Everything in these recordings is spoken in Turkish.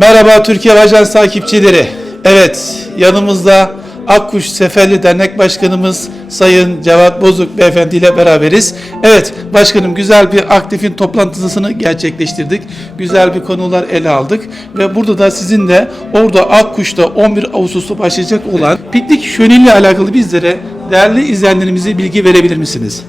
Merhaba Türkiye Ajans takipçileri. Evet, yanımızda Akkuş Seferli Dernek Başkanımız Sayın Cevat Bozuk Beyefendi ile beraberiz. Evet, başkanım güzel bir aktifin toplantısını gerçekleştirdik. Güzel bir konular ele aldık ve burada da sizin de orada Akkuş'ta 11 Ağustos'ta başlayacak olan piknik şöleniyle alakalı bizlere değerli izleyenlerimize bilgi verebilir misiniz?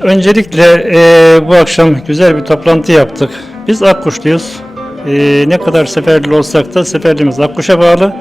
Öncelikle e, bu akşam güzel bir toplantı yaptık. Biz Akkuşluyuz. E, ne kadar seferli olsak da seferliğimiz Akkuş'a bağlı.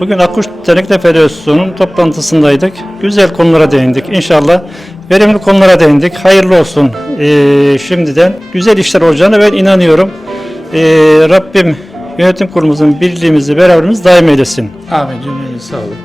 Bugün Akkuş Dernekler Federasyonu'nun toplantısındaydık. Güzel konulara değindik. İnşallah verimli konulara değindik. Hayırlı olsun e, şimdiden. Güzel işler olacağına ben inanıyorum. E, Rabbim yönetim kurulumuzun birliğimizi, beraberimizi daim eylesin. Amin cümlemiz sağ olun.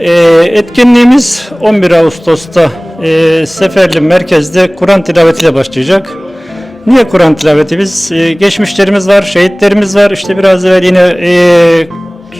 Ee, etkinliğimiz 11 Ağustos'ta e, Seferli Merkez'de Kur'an tilavetiyle başlayacak. Niye Kur'an tilaveti? Biz e, geçmişlerimiz var, şehitlerimiz var. İşte biraz evvel yine e,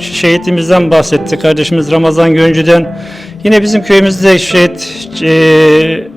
şehitimizden bahsetti kardeşimiz Ramazan Göncü'den. Yine bizim köyümüzde şehit e,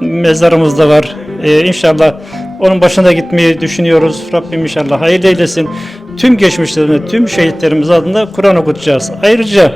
mezarımız da var. Ee, inşallah onun başına gitmeyi düşünüyoruz. Rabbim inşallah hayırlı eylesin. Tüm geçmişlerine, tüm şehitlerimiz adına Kur'an okutacağız. Ayrıca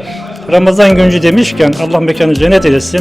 Ramazan Güncü demişken Allah mekanı cennet eylesin.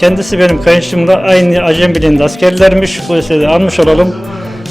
Kendisi benim kayınçımla aynı Acem Birliği'nde askerlermiş. Bu eseri almış olalım.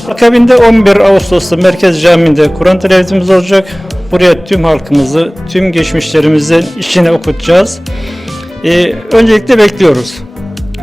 Akabinde 11 Ağustos'ta Merkez Camii'nde Kur'an tilavetimiz olacak. Buraya tüm halkımızı, tüm geçmişlerimizin içine okutacağız. Ee, öncelikle bekliyoruz.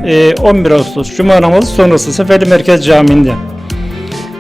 Ee, 11 Ağustos Cuma namazı sonrası Seferli Merkez Camii'nde.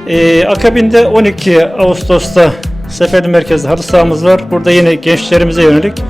Ee, akabinde 12 Ağustos'ta Seferli Merkez'de halı sahamız var. Burada yine gençlerimize yönelik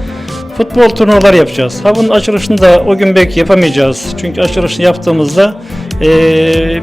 futbol turnuvaları yapacağız. Ha bunun açılışını da o gün belki yapamayacağız. Çünkü açılışını yaptığımızda e,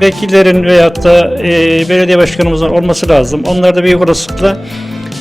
vekillerin veyahut da e, belediye başkanımızın olması lazım. Onlar da büyük olasılıkla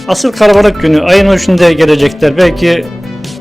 asıl kalabalık günü ayın 3'ünde gelecekler. Belki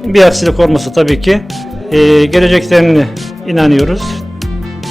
bir aksilik olması tabii ki e, geleceklerini inanıyoruz.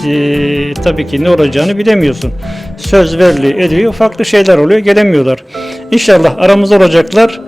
E, tabii ki ne olacağını bilemiyorsun. Söz verili ediyor, farklı şeyler oluyor, gelemiyorlar. İnşallah aramızda olacaklar.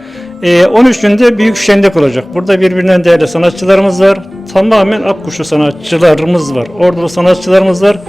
E, 13'ünde büyük şenlik olacak. Burada birbirinden değerli sanatçılarımız var. Tamamen Akkuşlu sanatçılarımız var. Ordulu sanatçılarımız var.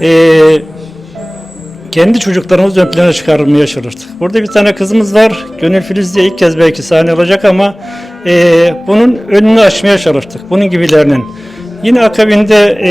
E, kendi çocuklarımızı ön plana çıkarmaya çalıştık. Burada bir tane kızımız var. Gönül Filiz diye ilk kez belki sahne alacak ama e, bunun önünü açmaya çalıştık. Bunun gibilerinin. Yine akabinde e,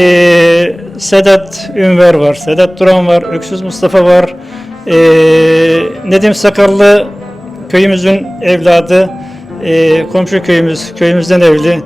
Sedat Ünver var, Sedat Duran var, Öksüz Mustafa var, e, Nedim Sakallı köyümüzün evladı, e, komşu köyümüz, köyümüzden evli.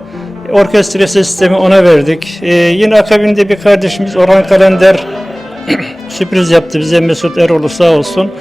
Orkestra sistemi ona verdik. E, yine akabinde bir kardeşimiz Orhan Kalender sürpriz yaptı bize Mesut Eroğlu sağ olsun.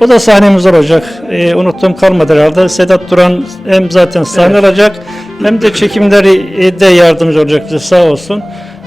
O da sahnemiz olacak. Ee, unuttuğum kalmadı herhalde. Sedat Duran hem zaten sahne alacak hem de çekimleri e, de yardımcı olacak bize sağ olsun.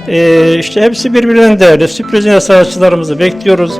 Ee, işte hepsi birbirinden değerli. Sürpriz sanatçılarımızı bekliyoruz.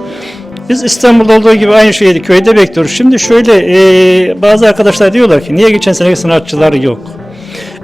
Biz İstanbul'da olduğu gibi aynı şeyi köyde bekliyoruz. Şimdi şöyle e, bazı arkadaşlar diyorlar ki niye geçen seneki sanatçılar yok?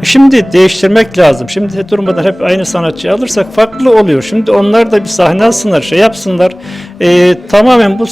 Şimdi değiştirmek lazım. Şimdi durmadan hep aynı sanatçıyı alırsak farklı oluyor. Şimdi onlar da bir sahne alsınlar, şey yapsınlar. Ee, tamamen bu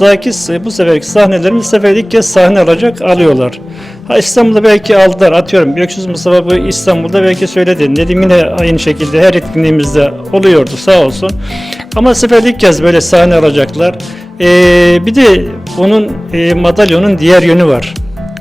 daki bu seferki sahnelerin bu sefer ilk kez sahne alacak alıyorlar. Ha İstanbul'da belki aldılar atıyorum. Öksüz Mustafa bu İstanbul'da belki söyledi. Nedim yine aynı şekilde her etkinliğimizde oluyordu sağ olsun. Ama sefer ilk kez böyle sahne alacaklar. Ee, bir de bunun e, madalyonun diğer yönü var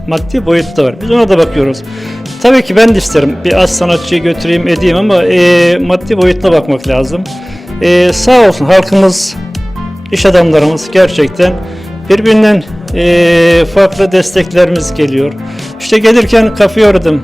maddi boyutta var. Biz ona da bakıyoruz. Tabii ki ben de isterim bir az sanatçıyı götüreyim edeyim ama e, maddi boyutuna bakmak lazım. E, sağ olsun halkımız, iş adamlarımız gerçekten birbirinden e, farklı desteklerimiz geliyor. İşte gelirken kafeye uğradım.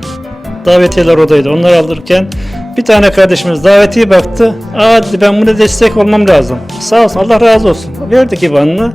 Davetiyeler odaydı. Onları alırken bir tane kardeşimiz davetiye baktı. Aa dedi ben buna destek olmam lazım. Sağ olsun Allah razı olsun. Verdik IBAN'ını.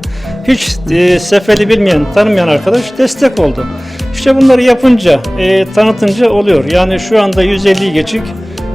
Hiç e, seferi bilmeyen, tanımayan arkadaş destek oldu. İşte bunları yapınca, e, tanıtınca oluyor. Yani şu anda 150'yi geçik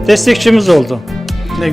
destekçimiz oldu.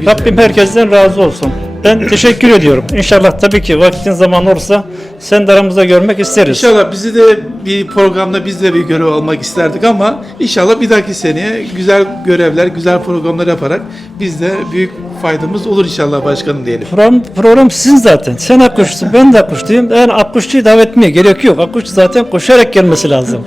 Rabbim herkesten razı olsun. Ben teşekkür ediyorum. İnşallah tabii ki vaktin zaman olursa sen de aramızda görmek isteriz. İnşallah bizi de bir programda biz de bir görev almak isterdik ama inşallah bir dahaki seneye güzel görevler, güzel programlar yaparak biz de büyük faydamız olur inşallah başkanım diyelim. Program, program sizin zaten. Sen Akkuş'sun, ben de Akkuş'luyum. Yani Akkuşçu'yu davet etmeye gerek yok. Akkuşçu zaten koşarak gelmesi lazım.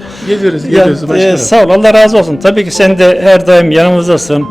Geliyoruz, Yani, geliyoruz e, başkanım. sağ ol, Allah razı olsun. Tabii ki sen de her daim yanımızdasın.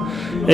E,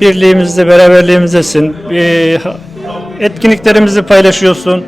birliğimizde, beraberliğimizdesin. E, etkinliklerimizi paylaşıyorsun.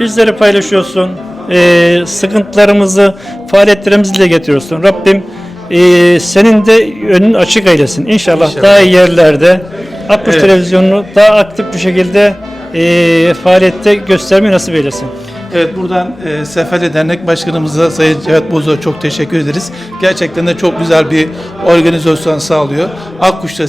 Bizleri paylaşıyorsun. e, sıkıntılarımızı, faaliyetlerimizi dile getiriyorsun. Rabbim e, senin de önün açık eylesin. İnşallah, İnşallah. daha iyi yerlerde Akkuş Evet. Televizyonu'nu daha aktif bir şekilde e, faaliyette göstermeyi nasip eylesin. Evet buradan e, Seferli Dernek Başkanımıza Sayın Cevat Bozok'a çok teşekkür ederiz. Gerçekten de çok güzel bir organizasyon sağlıyor. Akkuş'ta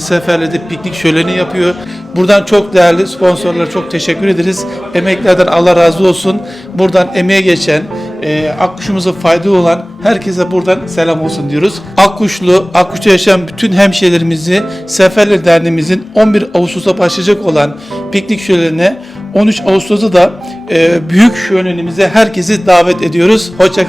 Seferli'de piknik şöleni yapıyor. Buradan çok değerli sponsorlara çok teşekkür ederiz. Emeklerden Allah razı olsun. Buradan emeğe geçen, e, Akkuş'umuza faydalı olan herkese buradan selam olsun diyoruz. Akkuşlu, Akkuş'ta yaşayan bütün hemşehrilerimizi Seferli Derneğimizin 11 Ağustos'ta başlayacak olan piknik şölenine 13 Ağustos'ta da e, büyük şölenimize herkesi davet ediyoruz. Hoşça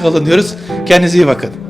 kalın diyoruz. Kendinize iyi bakın.